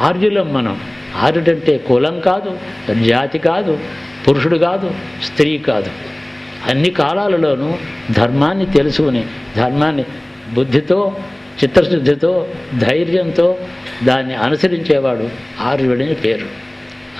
ఆర్యులం మనం. ఆర్యుడంటే కులం కాదు జాతి కాదు పురుషుడు కాదు స్త్రీ కాదు. అన్ని కాలాలలోనూ ధర్మాన్ని తెలుసుకుని ధర్మాన్ని బుద్ధితో చిత్తశుద్ధితో ధైర్యంతో దాన్ని అనుసరించేవాడు ఆర్యుడని పేరు.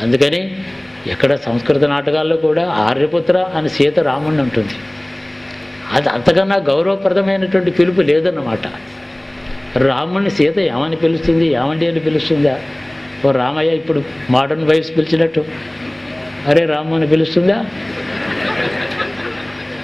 అందుకని ఎక్కడ సంస్కృత నాటకాల్లో కూడా ఆర్యపుత్ర అని సీత రాముణ్ణి ఉంటుంది. అది అంతకన్నా గౌరవప్రదమైనటువంటి పిలుపు లేదన్నమాట. రాముడిని సీత ఏమని పిలుస్తుంది? ఏమండి అని పిలుస్తుందా? ఓ రామయ్య ఇప్పుడు మోడర్న్ వైఫ్స్ పిలిచినట్టు. అరే రాము అని పిలుస్తుందా?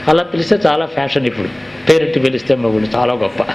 అలా పిలిస్తే చాలా ఫ్యాషన్ ఇప్పుడు. పేరెంట్ పిలిస్తే మగుడు చాలా గొప్ప.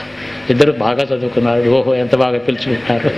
ఇద్దరు బాగా చదువుకున్నారు. ఓహో ఎంత బాగా పిలుచుకుంటున్నారు.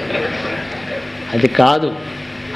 అది కాదు.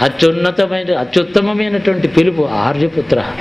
అత్యున్నతమైన అత్యుత్తమమైనటువంటి పిలుపు ఆర్యపుత్ర.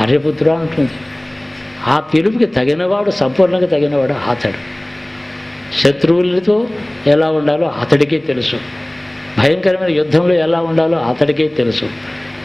ఆర్యపుత్ర అంటుంది. ఆ పిలుపుకి తగినవాడు సంపూర్ణంగా తగినవాడు ఆతడు. శత్రువులతో ఎలా ఉండాలో అతడికే తెలుసు. భయంకరమైన యుద్ధంలో ఎలా ఉండాలో అతడికే తెలుసు.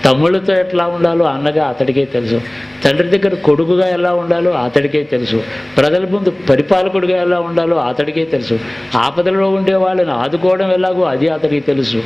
తమ్ముళ్ళతో ఎట్లా ఉండాలో అన్నగా అతడికే తెలుసు. తండ్రి దగ్గర కొడుకుగా ఎలా ఉండాలో అతడికే తెలుసు. ప్రజల ముందు పరిపాలకుడిగా ఎలా ఉండాలో అతడికే తెలుసు. ఆపదలో ఉండే వాళ్ళని ఆదుకోవడం ఎలాగో అది అతడికి తెలుసు.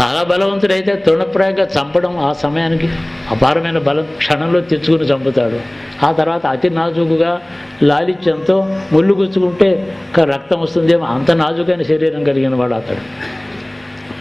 చాలా బలవంతుడైతే తృణప్రాయంగా చంపడం ఆ సమయానికి అపారమైన బలం క్షణంలో తెచ్చుకుని చంపుతాడు. ఆ తర్వాత అతి నాజుకుగా లాలిత్యంతో ముళ్ళు గుచ్చుకుంటే రక్తం వస్తుందేమో. అంత నాజుకైన శరీరం కలిగిన వాడు అతడు.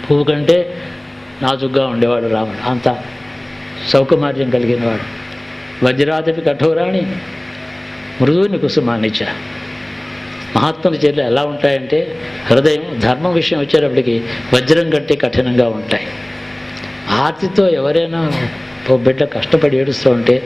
పువ్వు కంటే నాజుగ్గా ఉండేవాడు రాముడు అంత సౌకుమార్యం కలిగిన వాడు. వజ్రాదపి కఠోరాణి మృదువుని కుసుమానిచ్చ మహాత్ముల చర్యలు ఎలా ఉంటాయంటే హృదయం ధర్మం విషయం వచ్చేటప్పటికి వజ్రం కంటే కఠినంగా ఉంటాయి. ఆర్తితో ఎవరైనా బిడ్డ కష్టపడి ఏడుస్తూ ఉంటే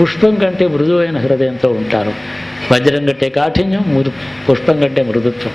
పుష్పం కంటే మృదువైన హృదయంతో ఉంటారు. వజ్రం కంటే కాఠిన్యం మృదు పుష్పం కంటే మృదుత్వం.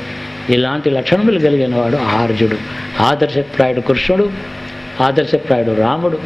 ఇలాంటి లక్షణములు కలిగిన వాడు ఆర్జుడు ఆదర్శప్రాయుడు కృష్ణుడు ఆదర్శప్రాయుడు రాముడు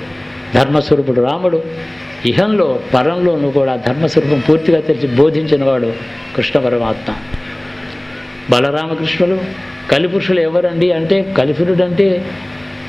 ధర్మస్వరూపుడు రాముడు. ఇహంలో పరంలోనూ కూడా ధర్మస్వరూపం పూర్తిగా తెలిసి బోధించిన వాడు కృష్ణ పరమాత్మ. బలరామకృష్ణులు కలిపురుషులు ఎవరండి అంటే కలిపురుడు అంటే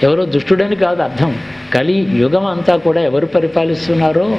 ఎవరో దుష్టుడని కాదు అర్థం. కలి యుగం అంతా కూడా ఎవరు పరిపాలిస్తున్నారో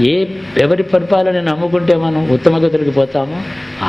ఏ ఎవరి పరిపాలన నమ్ముకుంటే మనం ఉత్తమగతులకు పోతామో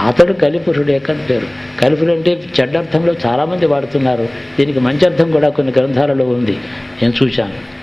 అతడు కలిపురుషుడు ఎక్కడ పేరు. కలిపురుడు అంటే చెడ్డర్థంలో చాలామంది వాడుతున్నారు. దీనికి మంచి అర్థం కూడా కొన్ని గ్రంథాలలో ఉంది. నేను చూశాను.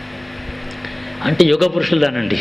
అంటే యుగ దానండి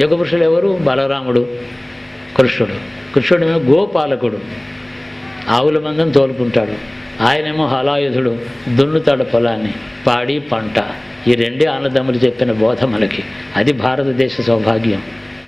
యుగ పురుషులు ఎవరు? బలరాముడు కృష్ణుడు. కృష్ణుడేమో గోపాలకుడు. ఆవుల మందం తోలుకుంటాడు. ఆయనేమో హలాయుధుడు దున్నుతాడు పొలాన్ని పాడి పంట. ఈ రెండే ఆనందములు చెప్పిన బోధ మనకి. అది భారతదేశ సౌభాగ్యం.